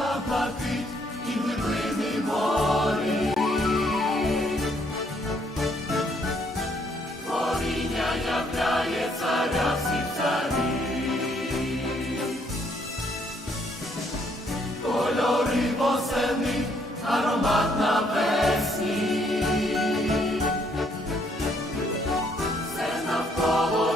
Та платить і глибини морі. Коріння являє царя всіх царів. Кольори восени, аромат на весь.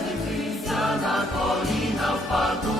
Лежи, на коліна впаду.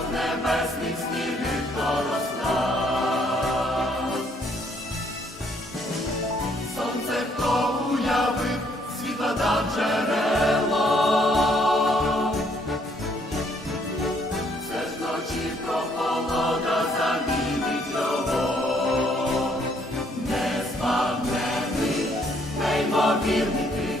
вірний ти,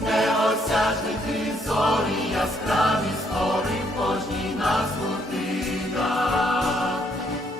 неосяжний ти, зорі яскраві створив кожній нас да.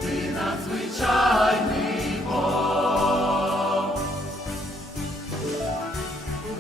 ти надзвичайний Бог.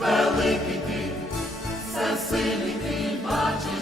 Великий ти, все сильний ти бачиш.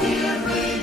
Бог, неймовірний Бог.